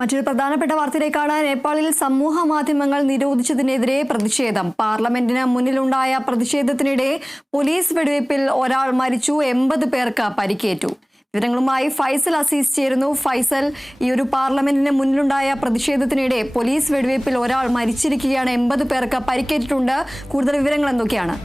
മറ്റൊരു പ്രധാനപ്പെട്ട വാർത്തയിലേക്കാണ് നേപ്പാളിൽ സമൂഹ മാധ്യമങ്ങൾ നിരോധിച്ചതിനെതിരെ പ്രതിഷേധം. പാർലമെന്റിന് മുന്നിലുണ്ടായ പ്രതിഷേധത്തിനിടെ പോലീസ് വെടിവയ്പിൽ ഒരാൾ മരിച്ചു എൺപത് പേർക്ക് പരിക്കേറ്റു. വിവരങ്ങളുമായി ഫൈസൽ അസീസ് ചേരുന്നു. ഫൈസൽ ഈ ഒരു പാർലമെന്റിന് മുന്നിലുണ്ടായ പ്രതിഷേധത്തിനിടെ പോലീസ് വെടിവയ്പിൽ ഒരാൾ മരിച്ചിരിക്കുകയാണ് എൺപത് പേർക്ക് പരിക്കേറ്റിട്ടുണ്ട്. കൂടുതൽ വിവരങ്ങൾ എന്തൊക്കെയാണ്?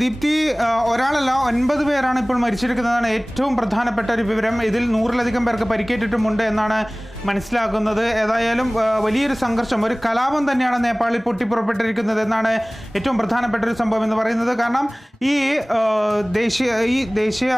ദീപ്തി ഒരാളല്ല ഒൻപത് പേരാണ് ഇപ്പോൾ മരിച്ചിരിക്കുന്നതാണ് ഏറ്റവും പ്രധാനപ്പെട്ട ഒരു വിവരം. ഇതിൽ നൂറിലധികം പേർക്ക് പരിക്കേറ്റിട്ടുമുണ്ട് എന്നാണ് മനസ്സിലാക്കുന്നത് ഏതായാലും വലിയൊരു സംഘർഷം ഒരു കലാപം തന്നെയാണ് നേപ്പാളിൽ പൊട്ടിപ്പുറപ്പെട്ടിരിക്കുന്നത് എന്നാണ് ഏറ്റവും പ്രധാനപ്പെട്ട ഒരു സംഭവം എന്ന് പറയുന്നത്. കാരണം ഈ ദേശീയ ഈ ദേശീയ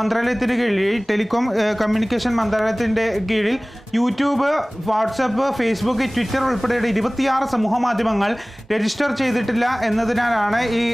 മന്ത്രാലയത്തിന് കീഴിൽ ടെലികോം കമ്മ്യൂണിക്കേഷൻ മന്ത്രാലയത്തിന്റെ കീഴിൽ യൂട്യൂബ് വാട്സപ്പ് ഫേസ്ബുക്ക് ട്വിറ്റർ ഉൾപ്പെടെയുള്ള ഇരുപത്തിയാറ് സമൂഹ മാധ്യമങ്ങൾ രജിസ്റ്റർ ചെയ്തിട്ടില്ല എന്നതിനാലാണ് ഈ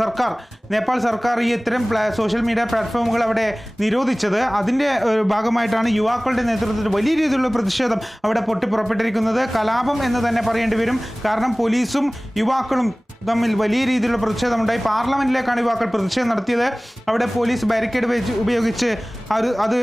സർക്കാർ നേപ്പാൾ സർക്കാർ ഈ ഇത്തരം സോഷ്യൽ മീഡിയ പ്ലാറ്റ്ഫോമുകൾ അവിടെ നിരോധിച്ചത്. അതിന്റെ ഭാഗമായിട്ടാണ് യുവാക്കളുടെ നേതൃത്വത്തിൽ വലിയ രീതിയിലുള്ള പ്രതിഷേധം അവിടെ പൊട്ടിപ്പുറപ്പെട്ടിരിക്കുന്നത് കലാപം എന്ന് തന്നെ പറയേണ്ടി വരും. കാരണം പോലീസും യുവാക്കളും തമ്മിൽ വലിയ രീതിയിലുള്ള പ്രതിഷേധമുണ്ടായി. പാർലമെന്റിലേക്കാണ് യുവാക്കൾ പ്രതിഷേധം നടത്തിയത്. അവിടെ പോലീസ് ബാരിക്കേഡ് ഉപയോഗിച്ച് അത് അത്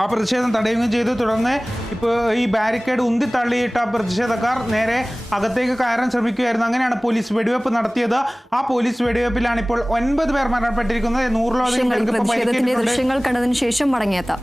ആ പ്രതിഷേധം തടയുകയും ചെയ്തു. തുടർന്ന് ഇപ്പോൾ ഈ ബാരിക്കേഡ് ഉന്തി തള്ളിയിട്ട പ്രതിഷേധക്കാർ നേരെ അകത്തേക്ക് കയറാൻ ശ്രമിക്കുകയായിരുന്നു. അങ്ങനെയാണ് പോലീസ് വെടിവെപ്പ് നടത്തിയത്. ആ പോലീസ് വെടിവെപ്പിലാണ് ഇപ്പോൾ ഒൻപത് പേർ മരണപ്പെട്ടിരിക്കുന്നത്. നൂറിലധികം ദൃശ്യങ്ങൾ കണ്ടതിന് ശേഷം മടങ്ങിയെത്താം.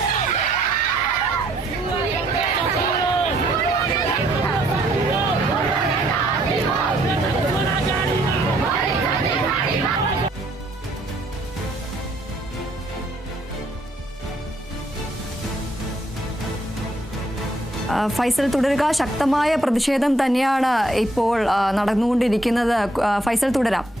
ഫൈസൽ തുടരുക. ശക്തമായ പ്രതിഷേധം തന്നെയാണ് ഇപ്പോൾ നടന്നുകൊണ്ടിരിക്കുന്നത്. ഫൈസൽ തുടരാം.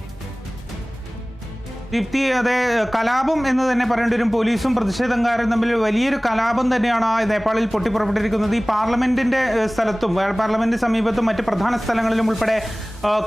ദീപ്തി അതെ കലാപം എന്ന് തന്നെ പറയേണ്ടി വരും. പോലീസും പ്രതിഷേധക്കാരും തമ്മിൽ വലിയൊരു കലാപം തന്നെയാണ് ആ നേപ്പാളിൽ പൊട്ടിപ്പുറപ്പെട്ടിരിക്കുന്നത്. ഈ പാർലമെന്റിന്റെ സ്ഥലത്തും പാർലമെന്റ് സമീപത്തും മറ്റ് പ്രധാന സ്ഥലങ്ങളിലും ഉൾപ്പെടെ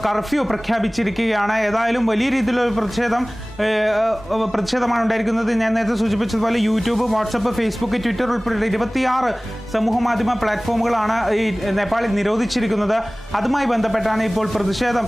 കർഫ്യൂ പ്രഖ്യാപിച്ചിരിക്കുകയാണ്. ഏതായാലും വലിയ രീതിയിലുള്ള പ്രതിഷേധം പ്രതിഷേധമാണ് ഉണ്ടായിരിക്കുന്നത്. ഞാൻ നേരത്തെ സൂചിപ്പിച്ചതുപോലെ യൂട്യൂബ് വാട്സപ്പ് ഫേസ്ബുക്ക് ട്വിറ്റർ ഉൾപ്പെടെ ഇരുപത്തിയാറ് സമൂഹ മാധ്യമ പ്ലാറ്റ്ഫോമുകളാണ് ഈ നേപ്പാളിൽ നിരോധിച്ചിരിക്കുന്നത്. അതുമായി ബന്ധപ്പെട്ടാണ് ഇപ്പോൾ പ്രതിഷേധം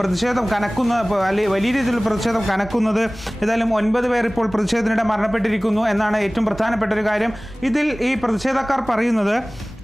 പ്രതിഷേധം കനക്കുന്ന വലിയ രീതിയിലുള്ള പ്രതിഷേധം കനക്കുന്നത്. ഏതായാലും ഒൻപത് പേർ ഇപ്പോൾ പ്രതിഷേധത്തിനിടെ മരണപ്പെട്ടിരിക്കുന്നു എന്നാണ് ഏറ്റവും പ്രധാനപ്പെട്ട ഒരു കാര്യം. ഇതിൽ ഈ പ്രതിഷേധക്കാർ പറയുന്നത്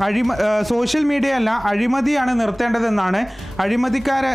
അഴിമ സോഷ്യൽ മീഡിയ അല്ല അഴിമതിയാണ് നിർത്തേണ്ടതെന്നാണ് അഴിമതിക്കാരെ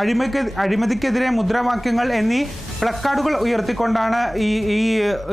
അഴിമയ്ക്ക് അഴിമതിക്കെതിരെ മുദ്രാവാക്യങ്ങൾ എന്നീ പ്ലക്കാർഡുകൾ ഉയർത്തിക്കൊണ്ടാണ് ഈ ഈ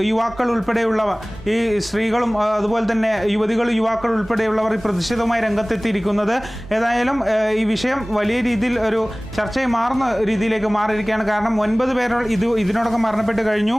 യുവാക്കൾ ഉൾപ്പെടെയുള്ള ഈ സ്ത്രീകളും അതുപോലെ തന്നെ യുവതികളും യുവാക്കൾ ഉൾപ്പെടെയുള്ളവർ ഈ പ്രതിഷേധവുമായി രംഗത്തെത്തിയിരിക്കുന്നത്. ഏതായാലും ഈ വിഷയം വലിയ രീതിയിൽ ഒരു ചർച്ചയായി മാറുന്ന രീതിയിലേക്ക് മാറിയിരിക്കുകയാണ്. കാരണം ഒൻപത് പേർ ഇത് ഇതിനോടകം മരണപ്പെട്ട് കഴിഞ്ഞു.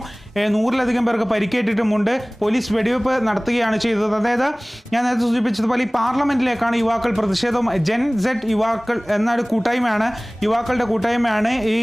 നൂറിലധികം പേർക്ക് പരിക്കേറ്റിട്ടുമുണ്ട്. പോലീസ് വെടിവെപ്പ് നടത്തുകയാണ് ചെയ്തത്. അതായത് ഞാൻ നേരത്തെ സൂചിപ്പിച്ചതുപോലെ ഈ പാർലമെന്റിലേക്കാണ് യുവാക്കൾ പ്രതിഷേധം ജെൻ സെറ്റ് യുവാക്കൾ എന്നൊരു കൂട്ടായ്മയാണ്. യുവാക്കളുടെ കൂട്ടായ്മയാണ് ഈ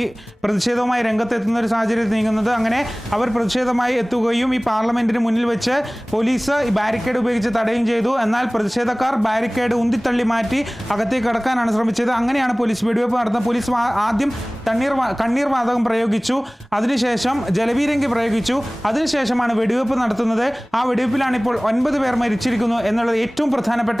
പ്രതിഷേധവുമായി രംഗത്തെത്തുന്ന ഒരു സാഹചര്യം നീങ്ങുന്നത്. അങ്ങനെ അവർ പ്രതിഷേധമായി എത്തുകയും ഈ പാർലമെന്റിന് മുന്നിൽ വെച്ച് പോലീസ് ഈ ബാരിക്കേഡ് ഉപയോഗിച്ച് തടയുകയും ചെയ്തു. എന്നാൽ പ്രതിഷേധക്കാർ ബാരിക്കേഡ് ഉന്തിത്തള്ളി മാറ്റി അകത്തേക്ക് കടക്കാനാണ് ശ്രമിച്ചത്. അങ്ങനെയാണ് പോലീസ് വെടിവെപ്പ് നടത്തുന്നത് പോലീസ് ആദ്യം തണ്ണീർ കണ്ണീർ വാതകം പ്രയോഗിച്ചു. അതിനുശേഷം ജലവീരങ്കി പ്രയോഗിച്ചു. അതിനുശേഷമാണ് വെടിവെപ്പ് നടത്തുന്നത്. ആ വെടിവെപ്പിലാണ് ഇപ്പോൾ ഒൻപത് പേർ മരിച്ചിരിക്കുന്നു എന്നുള്ളത് ഏറ്റവും പ്രധാനപ്പെട്ട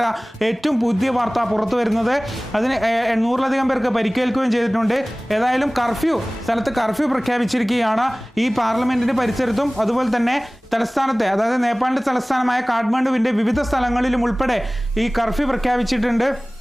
ഏറ്റവും പുതിയ വാർത്ത പുറത്തു വരുന്നത്. അതിന് എണ്ണൂറിലധികം പേർക്ക് പരിക്കേൽക്കുകയും ചെയ്തിട്ടുണ്ട്. ഏതായാലും കർഫ്യൂ സ്ഥലത്ത് കർഫ്യൂ പ്രഖ്യാപിച്ചിരിക്കുകയാണ് ഈ പാർലമെന്റിന്റെ പരിസരത്തും. അതുപോലെ തന്നെ തലസ്ഥാനത്തെ അതായത് നേപ്പാളിന്റെ തലസ്ഥാനമായ കാഠ്മണ്ഡുവിന്റെ വിവിധ സ്ഥലങ്ങളിലും ഉൾപ്പെടെ ഈ കർഫ്യൂ പ്രഖ്യാപിച്ചിട്ടുണ്ട്.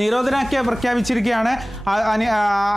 നിരോധനാജ്ഞ പ്രഖ്യാപിച്ചിരിക്കുകയാണ്.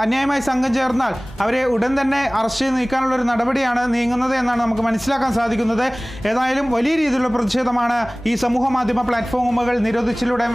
അന്യായമായി സംഘം ചേർന്നാൽ അവരെ ഉടൻ തന്നെ അറസ്റ്റ് ചെയ്ത് നീക്കാനുള്ള ഒരു നടപടിയാണ് നീങ്ങുന്നത് എന്നാണ് നമുക്ക് മനസ്സിലാക്കാൻ സാധിക്കുന്നത്. ഏതായാലും വലിയ രീതിയിലുള്ള പ്രതിഷേധമാണ് ഈ സമൂഹ മാധ്യമ പ്ലാറ്റ്ഫോമുകൾ നിരോധിച്ചിലൂടെ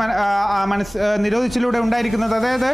മനസ് നിരോധിച്ചിലൂടെ ഉണ്ടായിരിക്കുന്നത്. അതായത്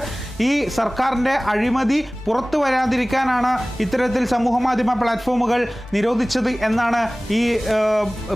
ഈ സർക്കാരിന്റെ അഴിമതി പുറത്തു വരാതിരിക്കാനാണ് ഇത്തരത്തിൽ സമൂഹ മാധ്യമ പ്ലാറ്റ്ഫോമുകൾ നിരോധിച്ചത് എന്നാണ് ഈ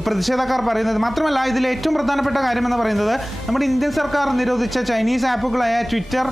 പ്രതിഷേധക്കാർ പറയുന്നത്. മാത്രമല്ല ഇതിൽ ഏറ്റവും പ്രധാനപ്പെട്ട കാര്യമെന്ന് പറയുന്നത് നമ്മുടെ ഇന്ത്യൻ സർക്കാർ നിരോധിച്ച ചൈനീസ് ആപ്പ് ആപ്പുകളായ ട്വിറ്റർ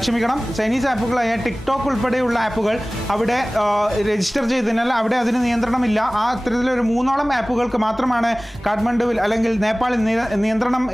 ക്ഷമിക്കണം ചൈനീസ് ആപ്പുകളായ ടിക്ടോക്ക് ഉൾപ്പെടെയുള്ള ആപ്പുകൾ അവിടെ രജിസ്റ്റർ ചെയ്തതിനാൽ അവിടെ അതിന് നിയന്ത്രണമില്ല. ആ അത്തരത്തിലൊരു മൂന്നോളം ആപ്പുകൾക്ക് മാത്രമാണ് കാഠ്മണ്ഡുവിൽ അല്ലെങ്കിൽ നേപ്പാളിൽ നിയന്ത്രണം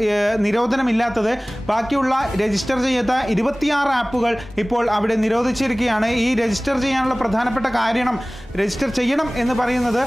നിരോധനമില്ലാത്തത്. ബാക്കിയുള്ള രജിസ്റ്റർ ചെയ്യാത്ത ഇരുപത്തിയാറ് ആപ്പുകൾ ഇപ്പോൾ അവിടെ നിരോധിച്ചിരിക്കുകയാണ്. ഈ രജിസ്റ്റർ ചെയ്യാനുള്ള പ്രധാനപ്പെട്ട കാരണം രജിസ്റ്റർ ചെയ്യണം എന്ന് പറയുന്നത്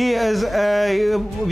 ഈ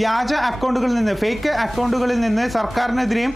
വ്യാജ അക്കൗണ്ടുകളിൽ നിന്ന് ഫേക്ക് അക്കൗണ്ടുകളിൽ നിന്ന് സർക്കാരിനെതിരെയും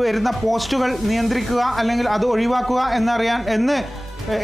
വരുന്ന പോസ്റ്റുകൾ നിയന്ത്രിക്കുക അല്ലെങ്കിൽ അത് ഒഴിവാക്കുക എന്നറിയാൻ എന്ന്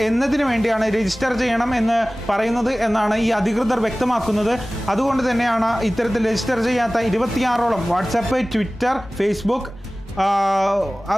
എന്നതിനു വേണ്ടിയാണ് രജിസ്റ്റർ ചെയ്യണം എന്ന് പറയുന്നത് എന്നാണ് ഈ അധികൃതർ വ്യക്തമാക്കുന്നത്. അതുകൊണ്ട് തന്നെയാണ് ഇത്തരത്തിൽ രജിസ്റ്റർ ചെയ്യാത്ത ഇരുപത്തിയാറോളം വാട്സപ്പ് ട്വിറ്റർ ഫേസ്ബുക്ക്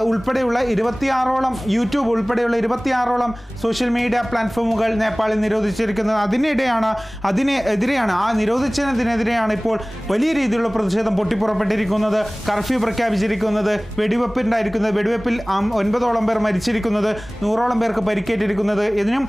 ഉൾപ്പെടെയുള്ള ഇരുപത്തിയാറോളം യൂട്യൂബ് ഉൾപ്പെടെയുള്ള ഇരുപത്തിയാറോളം സോഷ്യൽ മീഡിയ പ്ലാറ്റ്ഫോമുകൾ നേപ്പാളിൽ നിരോധിച്ചിരിക്കുന്നത്. അതിനിടെയാണ് അതിനെതിരെയാണ് ആ നിരോധിച്ചതിനെതിരെയാണ് ഇപ്പോൾ വലിയ രീതിയിലുള്ള പ്രതിഷേധം പൊട്ടിപ്പുറപ്പെട്ടിരിക്കുന്നത്. കർഫ്യൂ പ്രഖ്യാപിച്ചിരിക്കുന്നത് വെടിവെപ്പുണ്ടായിരിക്കുന്നത് വെടിവെപ്പിൽ ഒൻപതോളം പേർ മരിച്ചിരിക്കുന്നത് നൂറോളം പേർക്ക് പരിക്കേറ്റിരിക്കുന്നത്. ഇതിനും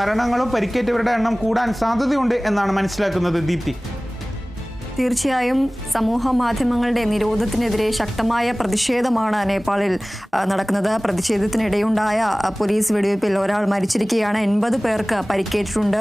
മരണങ്ങളും പരിക്കേറ്റവരുടെ എണ്ണം കൂടാൻ സാധ്യതയുണ്ട് എന്നാണ് മനസ്സിലാക്കുന്നത് ദീപ്തി. തീർച്ചയായും സമൂഹ മാധ്യമങ്ങളുടെ നിരോധത്തിനെതിരെ ശക്തമായ പ്രതിഷേധമാണ് നേപ്പാളിൽ നടക്കുന്നത്. പ്രതിഷേധത്തിനിടെയുണ്ടായ പോലീസ് വെടിവയ്പിൽ ഒരാൾ മരിച്ചിരിക്കുകയാണ്. എൺപത് പേർക്ക് പരിക്കേറ്റിട്ടുണ്ട്.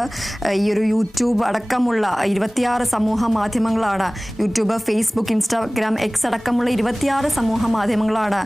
ഈ ഒരു യൂട്യൂബ് അടക്കമുള്ള ഇരുപത്തിയാറ് സമൂഹ മാധ്യമങ്ങളാണ് യൂട്യൂബ് ഫേസ്ബുക്ക് ഇൻസ്റ്റാഗ്രാം എക്സ് അടക്കമുള്ള ഇരുപത്തിയാറ് സമൂഹ മാധ്യമങ്ങളാണ്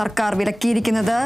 സർക്കാർ വിലക്കിയിരിക്കുന്നത്.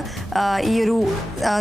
ഈ ഒരു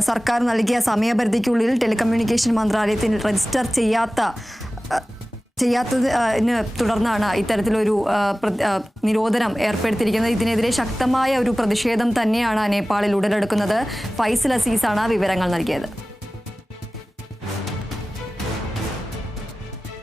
സർക്കാർ നൽകിയ സമയപരിധിക്കുള്ളിൽ ടെലികമ്മ്യൂണിക്കേഷൻ മന്ത്രാലയത്തിൽ രജിസ്റ്റർ ചെയ്യാത്ത ചെയ്യാത്തതിനെ തുടർന്നാണ് ഇത്തരത്തിലൊരു നിരോധനം ഏർപ്പെടുത്തിയിരിക്കുന്നത്. ഇതിനെതിരെ ശക്തമായ ഒരു പ്രതിഷേധം തന്നെയാണ് നേപ്പാളിൽ ഉടലെടുക്കുന്നത്. ഫൈസൽ അസീസാണ് വിവരങ്ങൾ നൽകിയത്.